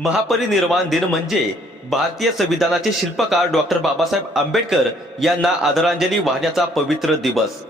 महापरिनिर्वाण दिन म्हणजे भारतीय संविधानाचे शिल्पकार डॉक्टर बाबासाहेब आंबेडकर यांना आदरांजली वाहण्याचा पवित्र दिवस.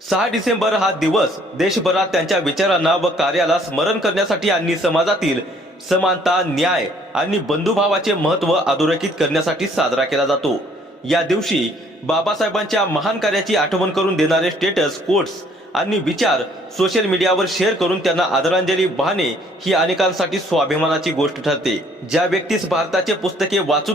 सहा डिसेंबर हा दिवस देशभरात त्यांच्या विचारांना व कार्याला स्मरण करण्यासाठी आणि समाजातील समानता न्याय आणि बंधुभावाचे महत्त्व अधोरेखित करण्यासाठी साजरा केला जातो. या दिवशी बाबासाहेबांच्या महान कार्याची आठवण करून देणारे स्टेटस कोट्स आणि विचार सोशल मीडियावर शेअर करून त्यांना आदरांजली वाहणे ही अनेकांसाठी स्वाभिमानाची गोष्ट ठरते. ज्या व्यक्तीस भारताचे पुस्तके वाचू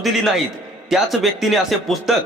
दिली नाहीत त्याच व्यक्तीने असे पुस्तक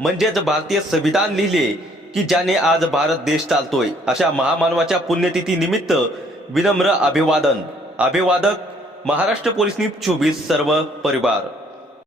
म्हणजेच भारतीय संविधान लिहिले की ज्याने आज भारत देश चालतोय. अशा महामानवाच्या पुण्यतिथी निमित्त विनम्र अभिवादन. अभिवादक महाराष्ट्र पोलीस न्यूज चोवीस सर्व परिवार.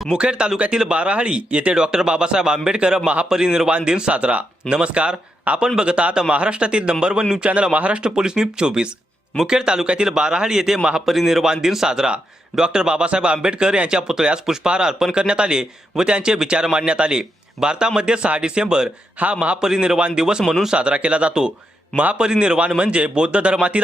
मुखेड तालुक्यातील बाराहळी येथे डॉक्टर बाबासाहेब आंबेडकर महापरिनिर्वाण दिन साजरा. नमस्कार आपण बघत आहात महाराष्ट्रातील number one news channel Maharashtra police news चोवीस. मुखेड तालुक्यातील बाराहळी येथे महापरिनिर्वाण दिन साजरा. डॉक्टर बाबासाहेब आंबेडकर यांच्या पुतळ्यास पुष्पहार अर्पण करण्यात आले व त्यांचे विचार मांडण्यात आले. भारतामध्ये सहा डिसेंबर हा महापरिनिर्वाण दिवस म्हणून साजरा केला जातो. महापरिनिर्वाण म्हणजे बौद्ध धर्मातील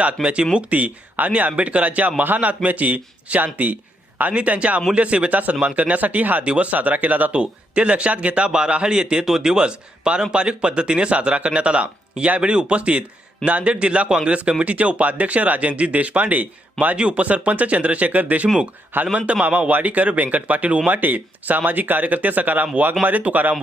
आत्म्याची मुक्ती आणि आंबेडकरांच्या महान आत्म्याची शांती. आणि त्यांच्या अमूल्य सेवेचा सन्मान करण्यासाठी हा दिवस साजरा केला जातो. ते लक्षात घेता बाराहळ येथे तो दिवस पारंपरिक पद्धतीने साजरा करण्यात आला. यावेळी उपस्थित नांदेड जिल्हा काँग्रेस कमिटीचे उपाध्यक्ष राजेंद्रजी देशपांडे माजी उपसरपंच चंद्रशेखर देशमुख हनुमंत मामा वाडीकर व्यंकट पाटील उमाटे सामाजिक कार्यकर्ते सकाराम वाघमारे तुकाराम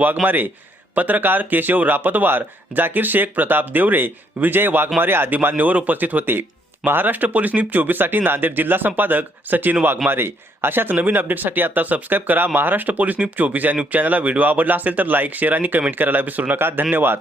वाघमारे पत्रकार केशव रापतवार जाकीर शेख प्रताप देवरे विजय वाघमारे आदी मान्यवर उपस्थित होते. महाराष्ट्र पोलीस न्यूज चोवीससाठी नांदेड जिल्हा संपादक सचिन वाघमारे. अशाच नवीन अपडेटसाठी आता सबस्क्राईब करा महाराष्ट्र पोलीस न्यूज चोवीस या न्यूज चॅनलला व्हिडिओ आवडला असेल तर लाईक शेअर आणि कमेंट करायला विसरू नका. धन्यवाद.